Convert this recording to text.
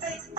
Thanks,